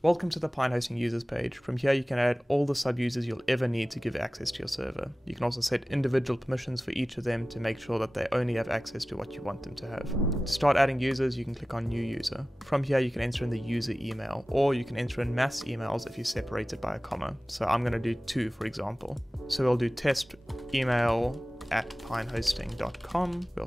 Welcome to the Pine Hosting users page. From here you can add all the sub-users you'll ever need to give access to your server. You can also set individual permissions for each of them to make sure that they only have access to what you want them to have. To start adding users, you can click on new user. From here you can enter in the user email, or you can enter in mass emails if you separate it by a comma. So I'm going to do two for example. So we'll do test email at pinehosting.com. We'll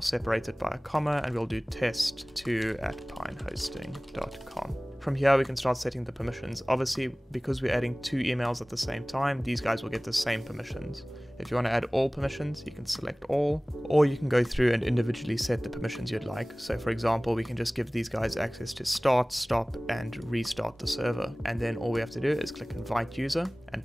separate it by a comma and we'll do test2 at pinehosting.com. From here, we can start setting the permissions. Obviously, because we're adding two emails at the same time, these guys will get the same permissions. If you want to add all permissions, you can select all, or you can go through and individually set the permissions you'd like. So for example, we can just give these guys access to start, stop, and restart the server. And then all we have to do is click invite user, and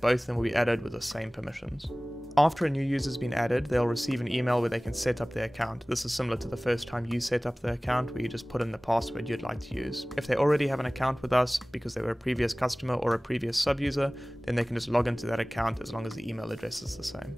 both of them will be added with the same permissions. After a new user has been added, they'll receive an email where they can set up their account. This is similar to the first time you set up the account where you just put in the password you'd like to use. If they already have an account with us because they were a previous customer or a previous sub-user, then they can just log into that account as long as the email address is the same.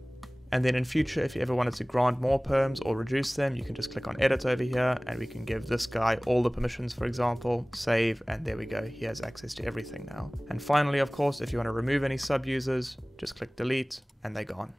And then in future, if you ever wanted to grant more perms or reduce them, you can just click on edit over here and we can give this guy all the permissions, for example, save, and there we go. He has access to everything now. And finally, of course, if you want to remove any sub users, just click delete and they're gone.